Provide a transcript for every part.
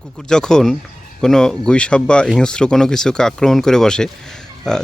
কুকুর যখন কোনো গুইসাপ বা হিংস্র কোনো কিছুকে আক্রমণ করে বসে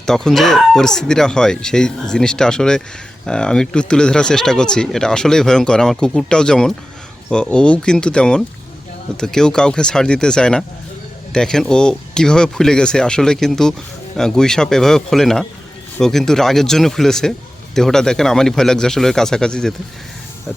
তখন যে পরিস্থিতিটা হয়, সেই জিনিসটা আসলে আমি একটু তুলে ধরার চেষ্টা করছি। এটা আসলেই ভয়ঙ্কর। আমার কুকুরটাও যেমন, ও কিন্তু তেমন। তো কেউ কাউকে ছাড় দিতে চায় না। দেখেন, ও কীভাবে ফুলে গেছে। আসলে কিন্তু গুইসাপ এভাবে ফলে না। ও কিন্তু রাগের জন্য ফুলেছে। দেহটা দেখেন, আমারই ভয় লাগছে আসলে কাছাকাছি যেতে।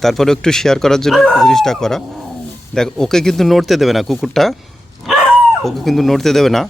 তারপরে একটু শেয়ার করার জন্য জিনিসটা করা। দেখ, ওকে কিন্তু নড়তে দেবে না কুকুরটা। ওকে কিন্তু নড়তে দেবে না।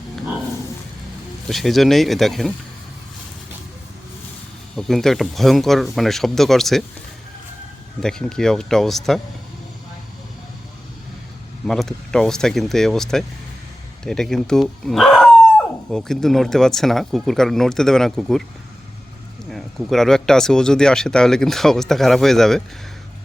তো সেই জন্যেই দেখেন, ও কিন্তু একটা ভয়ঙ্কর মানে শব্দ করছে। দেখেন কী একটা অবস্থা। মারাত্মক একটা অবস্থা কিন্তু এই অবস্থায়। তো এটা কিন্তু ও কিন্তু নড়তে পারছে না। কুকুর কারণ নড়তে দেবে না কুকুর। কুকুর আরও একটা আছে, ও যদি আসে তাহলে কিন্তু অবস্থা খারাপ হয়ে যাবে।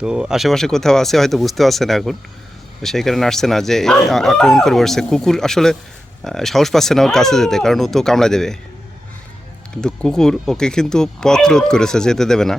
তো আশেপাশে কোথাও আছে হয়তো বুঝতে পারছে না এখন। সেই কারণে আসছে না যে আক্রমণ করে বসছে। কুকুর আসলে সাহস পাচ্ছে না ওর কাছে যেতে, কারণ ও তো কামড়া দেবে। কিন্তু কুকুর ওকে কিন্তু পথ রোধ করেছে, যেতে দেবে না।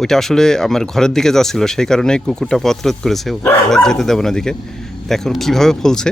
ওইটা আসলে আমার ঘরের দিকে যাচ্ছিল, সেই কারণেই কুকুরটা পথ রোধ করেছে যেতে দেবে না দিকে এখন কীভাবে ফুলছে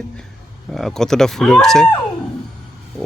কতটা ফুলে উঠছে,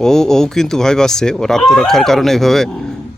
ও ও কিন্তু ভয় পাচ্ছে। ওর আত্মরক্ষার কারণে এইভাবে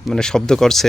মানে শব্দ করছে,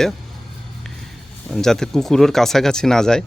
যাতে কুকুর ওর কাছাকাছি না যায়।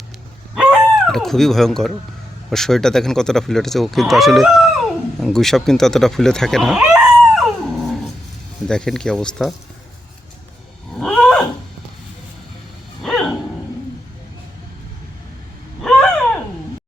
এটা খুবই ভয়ঙ্কর। ওর শরীরটা দেখেন কতটা ফুলে উঠেছে। ও কিন্তু আসলে গুইসব কিন্তু অতটা ফুলে থাকে না। দেখেন কি অবস্থা।